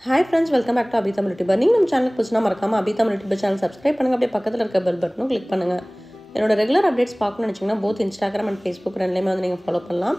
Hi friends welcome back to Abhi Tamil YouTuber நீங்கள் நம்ம சேனலுக்கு பிடிச்சினா மறக்காமல் Abhi Tamil YouTuber channel subscribe பண்ணுங்கள் அப்படியே பக்கத்தில் இருக்க பெல் பட்டனும் கிளிக் பண்ணுங்கள் என்னோட ரெகுலர் அப்டேட்ஸ் பார்க்கணும்னு நினச்சிங்கன்னா போத் இன்ஸ்டாகிராம் அண்ட் ஃபேஸ்புக் ரெண்டுலேயுமே வந்து நீங்கள் ஃபாலோ பண்ணலாம்.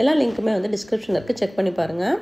எல்லா லிங்க்குமே வந்து டிஸ்கிரிப்ஷனில் இருக்குது செக் பண்ணி பாருங்கள்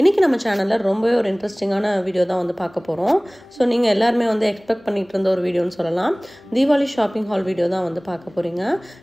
இன்றைக்கி நம்ம சேனலில் ரொம்பவே ஒரு இன்ட்ரெஸ்டிங்கான வீடியோ தான் வந்து பார்க்க போகிறோம் ஸோ நீங்கள் எல்லாருமே வந்து எக்ஸ்பெக்ட் பண்ணிகிட்டு இருந்த ஒரு வீடியோன்னு சொல்லலாம். தீபாவளி ஷாப்பிங் ஹால் வீடியோ தான் வந்து பார்க்க போகிறீங்க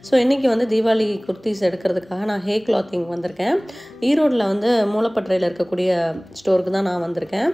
ஸோ இன்றைக்கி வந்து தீபாவளி குர்த்திஸ் எடுக்கிறதுக்காக நான் ஹே கிளாத்திங் வந்திருக்கேன். ஈரோட்டில் வந்து மூலப்பட்டறையில் இருக்கக்கூடிய ஸ்டோருக்கு தான் நான் வந்திருக்கேன்.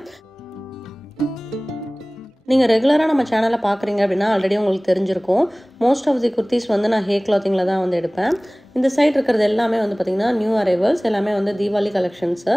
நீங்கள் ரெகுலராக நம்ம சேனலை பார்க்குறீங்க அப்படின்னா ஆல்ரெடி உங்களுக்கு தெரிஞ்சிருக்கும். மோஸ்ட் ஆஃப் தி குர்த்திஸ் வந்து நான் ஹே கிளாத்திங்கில் தான் வந்து எடுப்பேன். இந்த சைட் இருக்கிறது எல்லாமே வந்து பார்த்திங்கன்னா நியூ அரைவல்ஸ் எல்லாமே வந்து தீபாவளி கலெக்ஷன்ஸு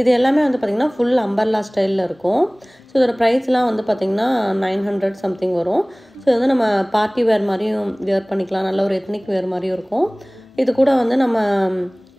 இது எல்லாமே வந்து பார்த்திங்கன்னா ஃபுல் அம்பர்லா ஸ்டைலில் இருக்கும். ஸோ இதோட ப்ரைஸ்லாம் வந்து பார்த்திங்கன்னா நைன் ஹண்ட்ரட் சம்திங் வரும். ஸோ இது வந்து நம்ம பார்ட்டி வேர் மாதிரியும் வேர் பண்ணிக்கலாம். நல்ல ஒரு எத்னிக் வேர் மாதிரியும் இருக்கும். இது கூட வந்து நம்ம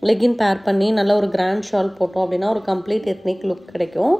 லெகின் பேர் பண்ணி நல்ல ஒரு கிராண்ட் ஷால் போட்டோம் அப்படின்னா ஒரு கம்ப்ளீட் எத்னிக் லுக் கிடைக்கும்.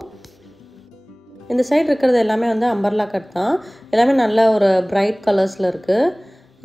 இந்த சைடு இருக்கிறது எல்லாமே வந்து அம்பர்லா கட் தான். எல்லாமே நல்ல ஒரு பிரைட் கலர்ஸில் இருக்குது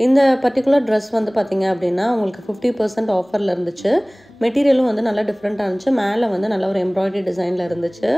இந்த பர்டிகுலர் ட்ரெஸ் வந்து பார்த்திங்க அப்படின்னா உங்களுக்கு ஃபிஃப்டி பர்சன்ட் ஆஃபரில் இருந்துச்சு. மெட்டீரியலும் வந்து நல்லா டிஃப்ரெண்ட்டாக இருந்துச்சு. மேலே வந்து நல்ல ஒரு எம்ப்ராய்டரி டிசைனில் இருந்துச்சு.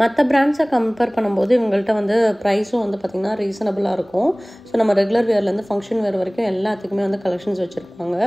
மற்ற பிராண்ட்ஸை கம்பேர் பண்ணும்போது இவங்கள்ட்ட வந்து ப்ரைஸும் வந்து பார்த்திங்கன்னா ரீசனபிளாக இருக்கும். ஸோ நம்ம ரெகுலர் வேர்லேருந்து ஃபங்க்ஷன் வேர் வரைக்கும் எல்லாத்துக்குமே வந்து கலெக்ஷன்ஸ் வச்சுருப்பாங்க.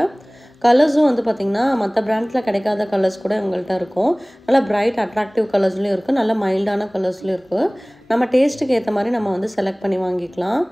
கலர்ஸும் வந்து பார்த்திங்கன்னா மற்ற பிராண்ட்ஸில் கிடைக்காத கலர்ஸ் கூட இவங்கள்ட்ட இருக்கும். நல்லா பிரைட் அட்ராக்டிவ் கலர்ஸ்லேயும் இருக்குது நல்ல மைல்டான கலர்ஸ்லையும் இருக்குது நம்ம டேஸ்ட்டுக்கு ஏற்ற மாதிரி நம்ம வந்து செலக்ட் பண்ணி வாங்கிக்கலாம்.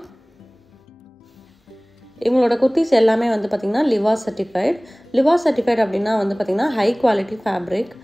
இவங்களோட குர்த்திஸ் எல்லாமே வந்து பார்த்திங்கன்னா லிவா சர்டிஃபைட் லிவா சர்டிஃபைட் அப்படின்னா வந்து பார்த்திங்கன்னா ஹை குவாலிட்டி ஃபேப்ரிக்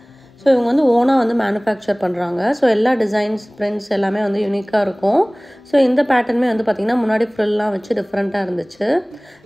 ஸோ இவங்க வந்து ஓனாக வந்து மேனுஃபேக்சர் பண்ணுறாங்க ஸோ எல்லா டிசைன்ஸ் பிரிண்ட்ஸ் எல்லாமே வந்து யூனிக்காக இருக்கும். ஸோ இந்த பேட்டர்னுமே வந்து பார்த்திங்கன்னா முன்னாடி ஃப்ரில்லாம் வச்சு டிஃப்ரெண்ட்டாக இருந்துச்சு.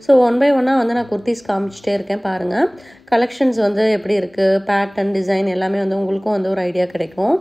ஸோ ஒன் பை ஒன்னாக வந்து நான் குர்த்திஸ் காமிச்சிட்டே இருக்கேன் பாருங்கள் கலெக்ஷன்ஸ் வந்து எப்படி இருக்குது பேட்டர்ன் டிசைன் எல்லாமே வந்து உங்களுக்கும் வந்து ஒரு ஐடியா கிடைக்கும்.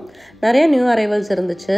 நிறைய நியூ அரைவல்ஸ் இருந்துச்சு.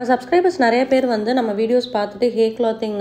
சப்ஸ்கிரைபர்ஸ் நிறைய பேர் வந்து நம்ம வீடியோஸ் பார்த்துட்டு ஹே கிளாத்திங்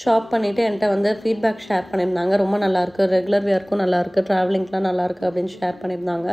ஷாப் பண்ணிவிட்டு என்கிட்ட வந்து ஃபீட்பேக் ஷேர் பண்ணியிருந்தாங்க. ரொம்ப நல்லாயிருக்கு ரெகுலர் வேர்க்கும் நல்லாயிருக்கு ட்ராவலிங்க்கெலாம் நல்லாயிருக்கு அப்படின்னு ஷேர் பண்ணியிருந்தாங்க.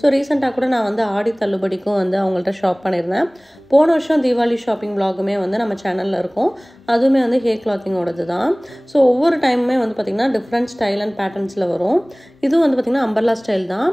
ஸோ ரீசெண்டாக கூட நான் வந்து ஆடி தள்ளுபடிக்கும் வந்து அவங்கள்ட்ட ஷாப் பண்ணியிருந்தேன். போன வருஷம் தீபாவளி ஷாப்பிங் வ்ளாகுமே வந்து நம்ம சேனலில் இருக்கும். அதுவுமே வந்து ஹே கிளாத்திங்கோடது தான். ஸோ ஒவ்வொரு டைமுமே வந்து பார்த்திங்கன்னா டிஃப்ரெண்ட் ஸ்டைல் அண்ட் பேட்டர்ன்ஸில் வரும். இதுவும் வந்து பார்த்திங்கன்னா அம்பர்லா ஸ்டைல் தான்.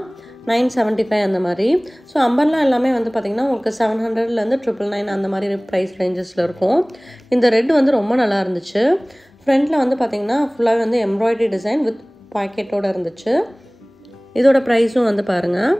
நைன் செவன்ட்டி ஃபைவ் அந்த மாதிரி. ஸோ அம்பர்லாம் எல்லாமே வந்து பார்த்திங்கன்னா உங்களுக்கு செவன் ஹண்ட்ரட்லேருந்து ட்ரிபிள் நைன் அந்த மாதிரி ப்ரைஸ் ரேஞ்சஸில் இருக்கும். இந்த ரெட் வந்து ரொம்ப நல்லா இருந்துச்சு. ஃப்ரண்ட்டில் வந்து பார்த்திங்கன்னா ஃபுல்லாகவே வந்து எம்ப்ராய்டரி டிசைன் வித் பாக்கெட்டோடு இருந்துச்சு. இதோட ப்ரைஸும் வந்து பாருங்கள்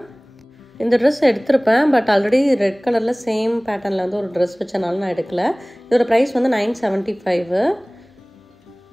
இந்த ட்ரெஸ் எடுத்திருப்பேன் பட் ஆல்ரெடி ரெட் கலரில் சேம் பேட்டர்னில் வந்து ஒரு ட்ரெஸ் வச்சனால நான் எடுக்கல. இதோட ப்ரைஸ் வந்து நைன் செவன்ட்டி ஃபைவு.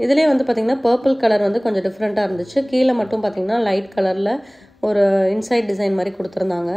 இதிலே வந்து பார்த்திங்கன்னா பர்பிள் கலர் வந்து கொஞ்சம் டிஃப்ரெண்ட்டாக இருந்துச்சு. கீழே மட்டும் பார்த்திங்கன்னா லைட் கலரில் ஒரு இன்சைட் டிசைன் மாதிரி கொடுத்துருந்தாங்க.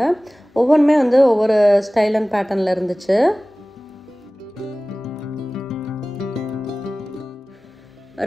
ஒவ்வொன்றுமே வந்து ஒவ்வொரு ஸ்டைல் அண்ட் பேட்டர்னில் இருந்துச்சு.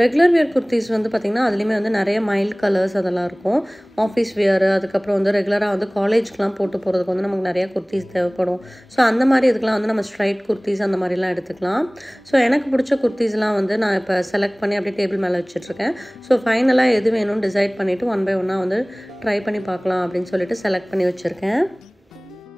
ரெகுலர் வியர் குர்த்திஸ் வந்து பார்த்திங்கன்னா அதுலேயுமே வந்து நிறைய மைல்ட் கலர்ஸ் அதெல்லாம் இருக்கும். ஆஃபீஸ் வியர் அதுக்கப்புறம் வந்து ரெகுலராக வந்து காலேஜ்க்கெலாம் போட்டு போகிறதுக்கு வந்து நமக்கு நிறையா குர்த்திஸ் தேவைப்படும். ஸோ அந்த மாதிரி இதுக்கெலாம் வந்து நம்ம ஸ்ட்ரைட் குர்த்திஸ் அந்த மாதிரிலாம் எடுத்துக்கலாம். ஸோ எனக்கு பிடிச்ச குர்த்திஸ்லாம் வந்து நான் இப்போ செலக்ட் பண்ணி அப்படியே டேபிள் மேலே வச்சுட்ருக்கேன். ஸோ ஃபைனலாக எது வேணும்னு டிசைட் பண்ணிவிட்டு ஒன் பை ஒன்னாக வந்து ட்ரை பண்ணி பார்க்கலாம் அப்படின்னு சொல்லிட்டு செலக்ட் பண்ணி வச்சுருக்கேன்.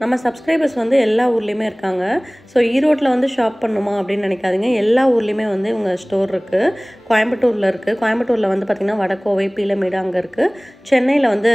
நம்ம சப்ஸ்கிரைபர்ஸ் வந்து எல்லா ஊர்லேயுமே இருக்காங்க. ஸோ ஈரோட்டில் வந்து ஷாப் பண்ணுமா அப்படின்னு நினைக்காதீங்க. எல்லா ஊர்லேயுமே வந்து இவங்க ஸ்டோர் இருக்குது கோயம்புத்தூரில் இருக்குது கோயம்புத்தூரில் வந்து பார்த்திங்கன்னா வடக்கோவை பீலமேடு அங்கே இருக்குது சென்னையில் வந்து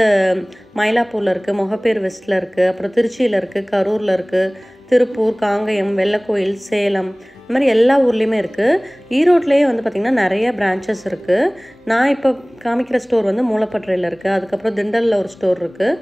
மயிலாப்பூரில் இருக்குது மொகப்பேர் வெஸ்ட்டில் இருக்குது அப்புறம் திருச்சியில் இருக்குது கரூரில் இருக்குது திருப்பூர் காங்கயம் வெள்ளக்கோயில் சேலம். இந்த மாதிரி எல்லா ஊர்லேயுமே இருக்குது ஈரோட்லேயே வந்து பார்த்திங்கன்னா நிறைய பிரான்ச்சஸ் இருக்குது நான் இப்போ காமிக்கிற ஸ்டோர் வந்து மூலப்பற்றையில் இருக்குது அதுக்கப்புறம் திண்டலில் ஒரு ஸ்டோர் இருக்குது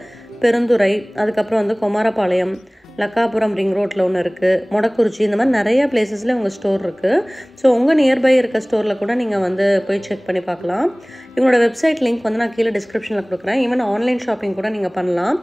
பெருந்துறை அதுக்கப்புறம் வந்து குமாரபாளையம் லக்காபுரம் ரிங் ரோட்டில் ஒன்று இருக்குது மொடக்குறிச்சி இந்த மாதிரி நிறைய பிளேசஸில் உங்கள் ஸ்டோர் இருக்குது ஸோ உங்கள் நியர்பை இருக்க ஸ்டோரில் கூட நீங்கள் வந்து போய் செக் பண்ணி பார்க்கலாம். இவங்களோட வெப்சைட் லிங்க் வந்து நான் கீழே டிஸ்கிரிப்ஷனில் கொடுக்குறேன். ஈவன் ஆன்லைன் ஷாப்பிங் கூட நீங்கள் பண்ணலாம்.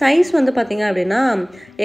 சைஸ் வந்து பார்த்திங்க அப்படின்னா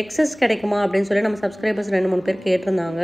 எக்ஸஸ் கிடைக்குமா அப்படின்னு சொல்லி நம்ம சப்ஸ்கிரைபர்ஸ் ரெண்டு மூணு பேர் கேட்டிருந்தாங்க.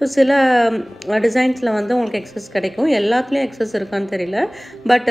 ஸோ சில டிசைன்ஸில் வந்து உங்களுக்கு எக்ஸஸ் கிடைக்கும். எல்லாத்துலேயும் எக்ஸஸ் இருக்கான்னு தெரியல. பட்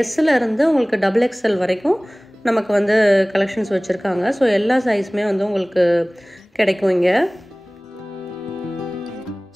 எஸ்ஸில் இருந்து உங்களுக்கு டபுள் எக்ஸ்எல் வரைக்கும் நமக்கு வந்து கலெக்ஷன்ஸ் வச்சுருக்காங்க. ஸோ எல்லா சைஸுமே வந்து உங்களுக்கு கிடைக்கும் இங்கே.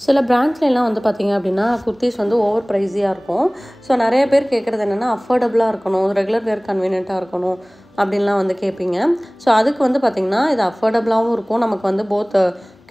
சில பிராண்ட்ஸ்லாம் வந்து பார்த்திங்க அப்படின்னா குர்த்திஸ் வந்து ஓவர் ப்ரைஸியாக இருக்கும். ஸோ நிறைய பேர் கேட்குறது என்னென்னா அஃபோர்டபுளாக இருக்கணும் ரெகுலர் வேர் கன்வீனியண்ட்டாக இருக்கணும் அப்படின்லாம் வந்து கேட்பீங்க ஸோ அதுக்கு வந்து பார்த்திங்கன்னா இது அஃபோர்டபுளாகவும் இருக்கும். நமக்கு வந்து both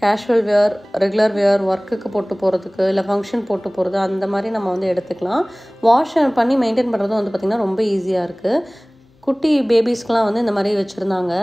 casual wear regular wear ஒர்க்குக்கு போட்டு போகிறதுக்கு இல்லை ஃபங்க்ஷன் போட்டு போகிறது அந்த மாதிரி நம்ம வந்து எடுத்துக்கலாம். வாஷ் பண்ணி மெயின்டைன் பண்ணுறதும் வந்து பார்த்திங்கன்னா ரொம்ப ஈஸியாக இருக்குது குட்டி பேபிஸ்க்கெலாம் வந்து இந்த மாதிரி வச்சுருந்தாங்க.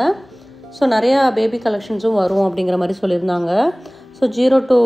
ஸோ நிறையா பேபி கலெக்ஷன்ஸும் வரும் அப்படிங்கிற மாதிரி சொல்லியிருந்தாங்க. So zero to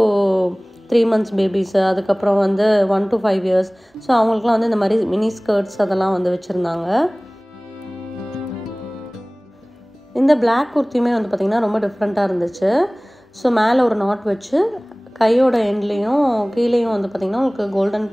three months babies அதுக்கப்புறம் வந்து one to five years so அவங்களுக்குலாம் வந்து இந்த மாதிரி மினி ஸ்கர்ட்ஸ் அதெல்லாம் வந்து வச்சுருந்தாங்க. இந்த பிளாக் குர்த்தியுமே வந்து பார்த்திங்கன்னா ரொம்ப டிஃப்ரெண்ட்டாக இருந்துச்சு. ஸோ மேலே ஒரு நாட் வச்சு கையோட எண்ட்லேயும் கீழேயும் வந்து பார்த்திங்கன்னா உங்களுக்கு கோல்டன்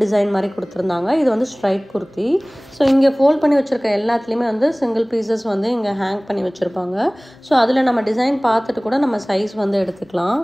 டிசைன் மாதிரி கொடுத்துருந்தாங்க. இது வந்து ஸ்ட்ரைட் குர்த்தி ஸோ இங்கே ஃபோல்ட் பண்ணி வச்சுருக்க எல்லாத்துலேயுமே வந்து சிங்கிள் பீசஸ் வந்து இங்கே ஹேங் பண்ணி வச்சுருப்பாங்க. ஸோ அதில் நம்ம டிசைன் பார்த்துட்டு கூட நம்ம சைஸ் வந்து எடுத்துக்கலாம்.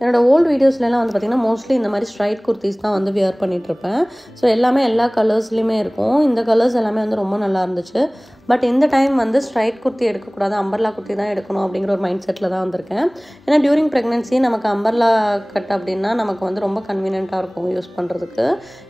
என்னோடய ஓல்டு வீடியோஸ்லாம் வந்து பார்த்திங்கன்னா மோஸ்ட்லி இந்த மாதிரி ஸ்ட்ரைட் குர்த்திஸ் தான் வந்து வியர் பண்ணிகிட்ருப்பேன் ஸோ எல்லாமே எல்லா கலர்ஸ்லேயுமே இருக்கும். இந்த கலர்ஸ் எல்லாமே வந்து ரொம்ப நல்லா இருந்துச்சு. பட் இந்த டைம் வந்து ஸ்ட்ரைட் குர்த்தி எடுக்கக்கூடாது அம்பர்லா குர்த்தி தான் எடுக்கணும் அப்படிங்கிற ஒரு மைண்ட் செட்டில் தான் வந்திருக்கேன். ஏன்னா டியூரிங் ப்ரெக்னென்சி நமக்கு அம்பர்லா கட் அப்படின்னா நமக்கு வந்து ரொம்ப கன்வீனியண்ட்டாக இருக்கும் யூஸ் பண்ணுறதுக்கு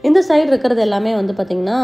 இந்த சைடு இருக்கிறது எல்லாமே வந்து பார்த்திங்கன்னா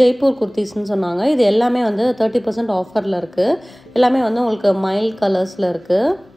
ஜெய்ப்பூர் குர்த்திஸ்ன்னு சொன்னாங்க. இது எல்லாமே வந்து தேர்ட்டி பர்சன்ட் ஆஃபரில் இருக்குது எல்லாமே வந்து உங்களுக்கு மைல்ட் கலர்ஸில் இருக்குது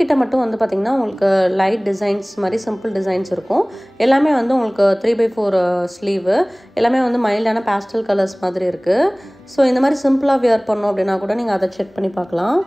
கிட்ட மட்டும் வந்து பார்த்திங்கன்னா உங்களுக்கு லைட் டிசைன்ஸ் மாதிரி சிம்பிள் டிசைன்ஸ் இருக்கும். எல்லாமே வந்து உங்களுக்கு த்ரீ பை ஃபோர் ஸ்லீவு எல்லாமே வந்து மைல்டான பேஸ்டல் கலர்ஸ் மாதிரி இருக்குது ஸோ இந்த மாதிரி சிம்பிளாக வியர் பண்ணோம் அப்படின்னா கூட நீங்கள் அதை செக் பண்ணி பார்க்கலாம்.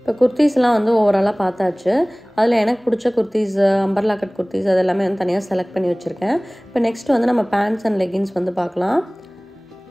இப்போ குர்த்தீஸ்லாம் வந்து ஓவராலாக பார்த்தாச்சு. அதில் எனக்கு பிடிச்ச குர்த்தீஸ் அம்பர்லா கட் குர்த்தீஸ் அது எல்லாமே வந்து தனியாக செலக்ட் பண்ணி வச்சுருக்கேன். இப்போ நெக்ஸ்ட் வந்து நம்ம பேண்ட்ஸ் அண்ட் லெகின்ஸ் வந்து பார்க்கலாம்.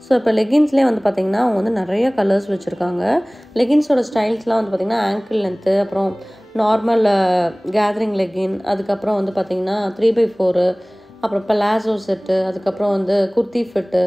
ஸோ இப்போ லெகின்ஸ்லேயே வந்து பார்த்திங்கன்னா அவங்க வந்து நிறைய கலர்ஸ் வச்சுருக்காங்க. லெகின்ஸோட ஸ்டைல்ஸ்லாம் வந்து பார்த்திங்கன்னா ஆங்கிள் லென்த்து அப்புறம் நார்மல் கேதரிங் லெகின் அதுக்கப்புறம் வந்து பார்த்திங்கன்னா த்ரீ பை ஃபோரு அப்புறம் பலாசோ செட்டு அதுக்கப்புறம் வந்து குர்த்தி ஃபிட்டு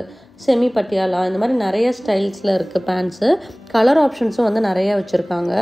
செமி பட்டியாலா இந்த மாதிரி நிறைய ஸ்டைல்ஸில் இருக்குது பேண்ட்ஸு கலர் ஆப்ஷன்ஸும் வந்து நிறைய வச்சுருக்காங்க.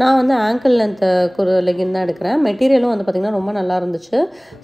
நான் வந்து ஆங்கிள் லென்த்து ஒரு லெகின் தான் எடுக்கிறேன். மெட்டீரியலும் வந்து பார்த்திங்கன்னா ரொம்ப நல்லா இருந்துச்சு.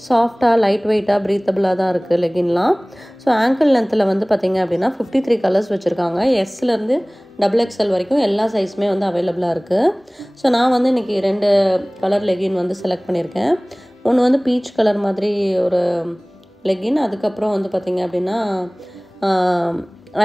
சாஃப்டாக லைட் வெயிட்டாக ப்ரீத்தபிளாக தான் இருக்குது லெகின்லாம் ஸோ ஆங்கிள் லென்த்தில் வந்து பார்த்திங்க அப்படின்னா ஃபிஃப்டி த்ரீ கலர்ஸ் வச்சுருக்காங்க எஸ்லேருந்து டபுள் எக்ஸ்எல் வரைக்கும் எல்லா சைஸுமே வந்து அவைலபிளாக இருக்குது ஸோ நான் வந்து இன்றைக்கி ரெண்டு கலர் லெகின் வந்து செலக்ட் பண்ணியிருக்கேன். ஒன்று வந்து பீச் கலர் மாதிரி ஒரு லெகின் அதுக்கப்புறம் வந்து பார்த்திங்க அப்படின்னா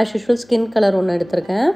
ஆஸ் யூஷுவல் ஸ்கின் கலர் ஒன்று எடுத்திருக்கேன்.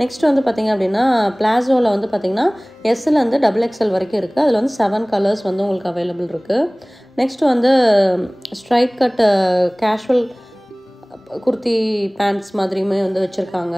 நெக்ஸ்ட் வந்து பார்த்திங்க அப்படின்னா பிளாசோவில் வந்து பார்த்திங்கன்னா எஸ்லேருந்து டபுள் எக்ஸ்எல் வரைக்கும் இருக்குது அதில் வந்து செவன் கலர்ஸ் வந்து உங்களுக்கு அவைலபிள் இருக்குது நெக்ஸ்ட் வந்து straight cut casual kurti pants மாதிரியுமே வந்து வச்சுருக்காங்க.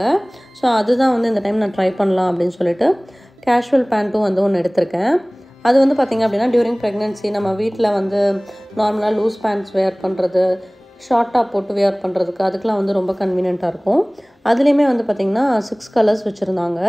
ஸோ அதுதான் வந்து இந்த டைம் நான் ட்ரை பண்ணலாம் அப்படின்னு சொல்லிட்டு கேஷுவல் பேண்ட்டும் வந்து ஒன்று எடுத்திருக்கேன். அது வந்து பார்த்திங்க அப்படின்னா டியூரிங் ப்ரெக்னென்சி நம்ம வீட்டில் வந்து நார்மலாக லூஸ் பேண்ட்ஸ் வேர் பண்ணுறது ஷார்ட்டாக போட்டு வேர் பண்ணுறதுக்கு அதுக்கெலாம் வந்து ரொம்ப கன்வீனியண்ட்டாக இருக்கும். அதுலேயுமே வந்து பார்த்திங்கன்னா சிக்ஸ் கலர்ஸ் வச்சுருந்தாங்க.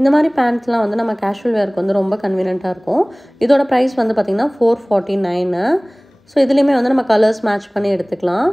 இந்த மாதிரி பேண்ட்ஸ்லாம் வந்து நம்ம கேஷுவல் வேருக்கு வந்து ரொம்ப கன்வீனியண்ட்டாக இருக்கும். இதோட ப்ரைஸ் வந்து பார்த்திங்கன்னா ஃபோர் ஃபார்ட்டி நைனு ஸோ இதுலேயுமே வந்து நம்ம கலர்ஸ் மேட்ச் பண்ணி எடுத்துக்கலாம்.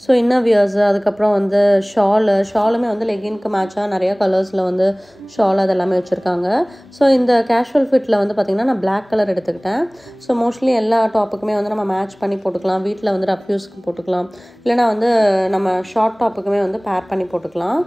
ஸோ இன்னர் வியர்ஸு அதுக்கப்புறம் வந்து ஷாலு ஷாலுமே வந்து லெகின்க்கு மேட்சாக நிறையா கலர்ஸில் வந்து ஷால் அதெல்லாமே வச்சுருக்காங்க. ஸோ இந்த கேஷுவல் ஃபிட்டில் வந்து பார்த்திங்கன்னா நான் பிளாக் கலர் எடுத்துக்கிட்டேன். ஸோ மோஸ்ட்லி எல்லா டாப்புக்குமே வந்து நம்ம மேட்ச் பண்ணி போட்டுக்கலாம். வீட்டில் வந்து ரஃப் யூஸ்க்கு போட்டுக்கலாம். இல்லைனா வந்து நம்ம ஷார்ட் டாப்புக்குமே வந்து பேர் பண்ணி போட்டுக்கலாம்.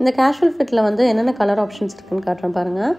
இந்த கேஷுவல் ஃபிட்டில் வந்து என்னென்ன கலர் ஆப்ஷன்ஸ் இருக்குதுன்னு காட்டுறேன் பாருங்கள்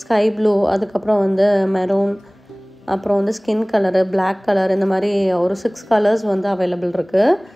ஸ்கை ப்ளூ அதுக்கப்புறம் வந்து மெரூன் அப்புறம் வந்து ஸ்கின் கலரு பிளாக் கலர் இந்த மாதிரி ஒரு சிக்ஸ் கலர்ஸ் வந்து அவைலபிள் இருக்குது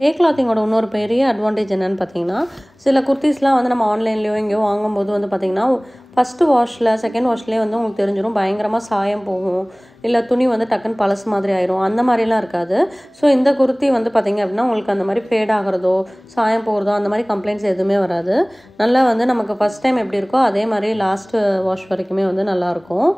ஏ கிளாத்திங்கோட இன்னொரு பெரிய அட்வான்டேஜ் என்னென்னு பார்த்தீங்கன்னா சில குர்த்திஸ்லாம் வந்து நம்ம ஆன்லைன்லேயோ எங்கேயோ வாங்கும்போது வந்து பார்த்திங்கன்னா ஃபஸ்ட்டு வாஷில் செகண்ட் வாஷ்லேயே வந்து உங்களுக்கு தெரிஞ்சிடும் பயங்கரமாக சாயம் போகும். இல்லை துணி வந்து டக்குன்னு பழசு மாதிரி ஆயிரும். அந்த மாதிரிலாம் இருக்காது. ஸோ இந்த குர்த்தி வந்து பார்த்திங்க அப்படின்னா உங்களுக்கு அந்த மாதிரி ஃபேட் ஆகிறதோ சாயம் போகிறதோ அந்த மாதிரி கம்ப்ளைண்ட்ஸ் எதுவுமே வராது. நல்லா வந்து நமக்கு ஃபஸ்ட் டைம் எப்படி இருக்கோ அதே மாதிரி லாஸ்ட்டு வாஷ் வரைக்குமே வந்து நல்லாயிருக்கும்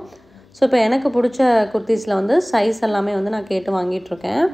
ஸோ இப்போ எனக்கு பிடிச்ச குர்த்திஸில் வந்து சைஸ் எல்லாமே வந்து நான் கேட்டு வாங்கிட்டுருக்கேன்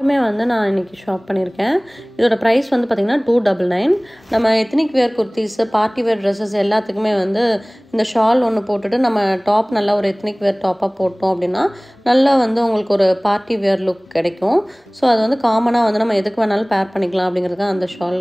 எல்லாமே வந்து நான் இன்றைக்கி ஷாப் பண்ணியிருக்கேன். இதோட ப்ரைஸ் வந்து பார்த்திங்கன்னா டூ டபுள் நைன் நம்ம ethnic wear kurtis party wear dresses எல்லாத்துக்குமே வந்து இந்த ஷால் ஒன்று போட்டுட்டு நம்ம டாப் நல்லா ஒரு எத்னிக் வேர் டாப்பாக போட்டோம் அப்படின்னா நல்லா வந்து உங்களுக்கு ஒரு பார்ட்டி வேர் லுக் கிடைக்கும். ஸோ அது வந்து காமனாக வந்து நம்ம எதுக்கு வேணாலும் பேர் பண்ணிக்கலாம் அப்படிங்கிறது அந்த ஷால்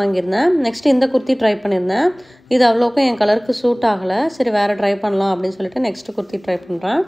வாங்கியிருந்தேன். நெக்ஸ்ட் இந்த குர்த்தி ட்ரை பண்ணியிருந்தேன். இது அவ்வளோக்கும் என் கலருக்கு சூட் ஆகலை. சரி வேறு ட்ரை பண்ணலாம் அப்படின்னு சொல்லிட்டு நெக்ஸ்ட் குர்த்தி ட்ரை பண்ணுறேன்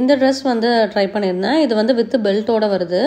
இந்த ட்ரெஸ் வந்து ட்ரை பண்ணியிருந்தேன். இது வந்து வித் பெல்ட்டோட வருது.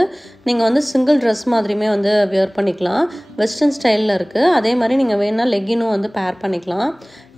நீங்கள் வந்து சிங்கிள் ட்ரெஸ் மாதிரியுமே வந்து வியர் பண்ணிக்கலாம். வெஸ்டர்ன் ஸ்டைலில் இருக்குது அதே மாதிரி நீங்கள் வேணால் லெக்கினும் வந்து பேர் பண்ணிக்கலாம்.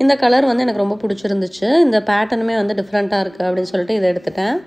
இந்த கலர் வந்து எனக்கு ரொம்ப பிடிச்சிருந்துச்சு. இந்த பேட்டர்னுமே வந்து டிஃப்ரெண்ட்டாக இருக்குது அப்படின்னு சொல்லிட்டு இதை எடுத்துட்டேன்.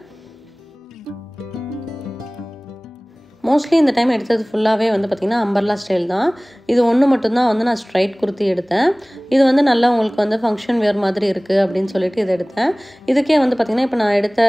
மோஸ்ட்லி இந்த டைம் எடுத்தது ஃபுல்லாகவே வந்து பார்த்திங்கன்னா அம்பர்லா ஸ்டைல் தான். இது ஒன்று மட்டும்தான் வந்து நான் ஸ்ட்ரைட் குர்த்தி எடுத்தேன். இது வந்து நல்லா உங்களுக்கு வந்து ஃபங்க்ஷன் வேர் மாதிரி இருக்குது அப்படின்னு சொல்லிட்டு இதை எடுத்தேன். இதுக்கே வந்து பார்த்திங்கன்னா இப்போ நான் எடுத்த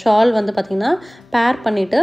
ஷால் வந்து பார்த்திங்கன்னா பேர் பண்ணிவிட்டு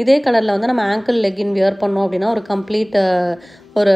இதே கலரில் வந்து நம்ம ஆங்கிள் லெக்கின் வியர் பண்ணோம் அப்படின்னா ஒரு கம்ப்ளீட் ஒரு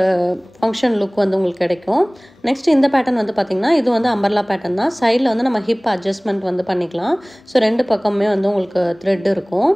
ஃபங்க்ஷன் லுக் வந்து உங்களுக்கு கிடைக்கும். நெக்ஸ்ட் இந்த பேட்டர்ன் வந்து பார்த்திங்கன்னா இது வந்து அம்பர்லா பேட்டர்ன் தான். சைடில் வந்து நம்ம ஹிப் அட்ஜஸ்ட்மெண்ட் வந்து பண்ணிக்கலாம். ஸோ ரெண்டு பக்கமுமே வந்து உங்களுக்கு த்ரெட் இருக்கும்.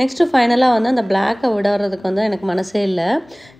நெக்ஸ்ட்டு ஃபைனலாக வந்து அந்த பிளாக்கை விடறதுக்கு வந்து எனக்கு மனசே இல்லை.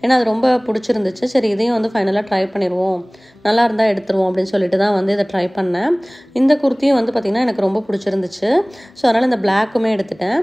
ஏன்னா அது ரொம்ப பிடிச்சிருந்துச்சு. சரி இதையும் வந்து ஃபைனலாக ட்ரை பண்ணிடுவோம். நல்லா இருந்தால் எடுத்துருவோம் அப்படின்னு சொல்லிட்டு தான் வந்து இதை ட்ரை பண்ணேன். இந்த குர்த்தியும் வந்து பார்த்திங்கன்னா எனக்கு ரொம்ப பிடிச்சிருந்துச்சு. ஸோ அதனால் இந்த பிளாக்குமே எடுத்துட்டேன்.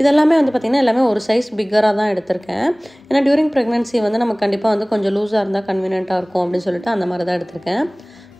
இதெல்லாமே வந்து பார்த்திங்கன்னா எல்லாமே ஒரு சைஸ் பிக்கராக தான் எடுத்திருக்கேன். ஏன்னா டியூரிங் ப்ரெக்னென்சி வந்து நம்ம கண்டிப்பாக வந்து கொஞ்சம் லூஸாக இருந்தால் கன்வீனியண்ட்டாக இருக்கும் அப்படின்னு சொல்லிட்டு அந்த மாதிரி தான் எடுத்திருக்கேன்.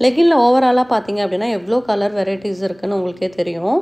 லெகினில் ஓவராலாக பார்த்தீங்க அப்படின்னா எவ்வளோ கலர் வெரைட்டிஸ் இருக்குதுன்னு உங்களுக்கே தெரியும்.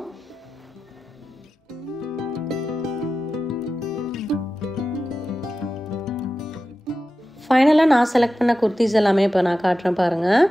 ஃபைனலாக நான் செலக்ட் பண்ண குர்த்திஸ் எல்லாமே இப்போ நான் காட்டுறேன் பாருங்கள்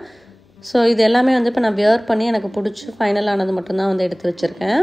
ஸோ இது எல்லாமே வந்து இப்போ நான் வியர் பண்ணி எனக்கு பிடிச்சி ஃபைனலானது மட்டும்தான் வந்து எடுத்து வச்சுருக்கேன்.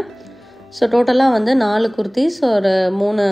ஸோ டோட்டலாக வந்து நாலு குர்த்திஸ் ஒரு மூணு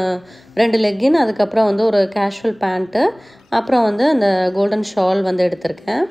ரெண்டு லெக்கின் அதுக்கப்புறம் வந்து ஒரு கேஷுவல் பேண்ட்டு அப்புறம் வந்து அந்த கோல்டன் ஷால் வந்து எடுத்திருக்கேன்.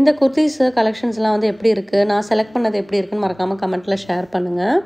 இந்த குர்த்திஸ் கலெக்ஷன்ஸ்லாம் வந்து எப்படி இருக்குது நான் செலக்ட் பண்ணது எப்படி இருக்குன்னு மறக்காமல் கமெண்ட்டில் ஷேர் பண்ணுங்கள்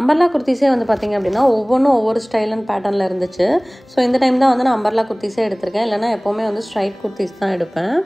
அம்பர்லா குர்த்திஸே வந்து பார்த்திங்க அப்படின்னா ஒவ்வொன்றும் ஒவ்வொரு ஸ்டைல் அண்ட் பேட்டர்னில் இருந்துச்சு. ஸோ இந்த டைம் தான் வந்து நான் அம்பர்லா குர்த்திஸே எடுத்திருக்கேன். இல்லைனா எப்போவுமே வந்து ஸ்ட்ரைட் குர்த்திஸ் தான் எடுப்பேன்.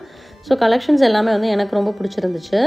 ஸோ கலெக்ஷன்ஸ் எல்லாமே வந்து எனக்கு ரொம்ப பிடிச்சிருந்துச்சு.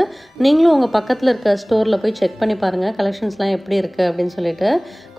நீங்களும் உங்கள் பக்கத்தில் இருக்க ஸ்டோரில் போய் செக் பண்ணி பாருங்கள் கலெக்ஷன்ஸ்லாம் எப்படி இருக்குது அப்படின்னு சொல்லிட்டு.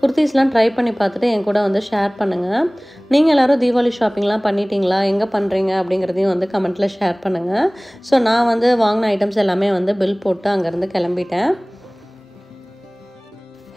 குர்த்திஸ்லாம் ட்ரை பண்ணி பார்த்துட்டு என் கூட வந்து ஷேர் பண்ணுங்கள் நீங்கள் எல்லோரும் தீபாவளி ஷாப்பிங்லாம் பண்ணிட்டீங்களா? எங்கே பண்ணுறீங்க அப்படிங்கிறதையும் வந்து கமெண்ட்டில் ஷேர் பண்ணுங்கள் ஸோ நான் வந்து வாங்கின ஐட்டம்ஸ் எல்லாமே வந்து பில் போட்டு அங்கேருந்து கிளம்பிட்டேன்.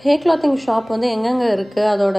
ஹே கிளாத்திங் ஷாப் வந்து எங்கெங்கே இருக்குது அதோட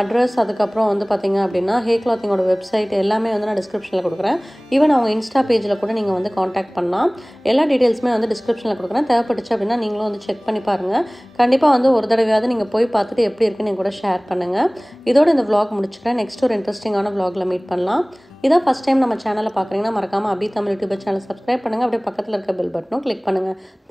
அட்ரஸ் அதுக்கப்புறம் வந்து பார்த்திங்க அப்படின்னா ஹே கிளாத்திங்கோட வெப்சைட் எல்லாமே வந்து நான் டிஸ்கிரிப்ஷனில் கொடுக்குறேன். ஈவன் அவங்க இன்ஸ்டா பேஜில் கூட நீங்கள் வந்து காண்டாக்ட் பண்ணலாம். எல்லா டீட்டெயில்ஸுமே வந்து டிஸ்கிரிப்ஷனில் கொடுக்குறேன். தேவைப்பட்டுச்சு அப்படின்னா நீங்களும் வந்து செக் பண்ணி பாருங்கள் கண்டிப்பாக வந்து ஒரு தடவையாவது நீங்கள் போய் பார்த்துட்டு எப்படி இருக்குன்னு கூட ஷேர் பண்ணுங்கள் இதோட இந்த விளாக் முடிச்சுக்கிறேன். நெக்ஸ்ட் ஒரு இன்ட்ரெஸ்டிங்கான விளாகில் மீட் பண்ணலாம். இதான் ஃபஸ்ட் டைம் நம்ம சேனலில் பார்க்குறீங்கன்னா மறக்காமல் Abi Tamil YouTube channel subscribe பண்ணுங்கள் அப்படியே பக்கத்தில் இருக்க பெல் பட்டனும் கிளிக் பண்ணுங்கள்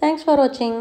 தேங்க்ஸ் ஃபார் வாட்சிங்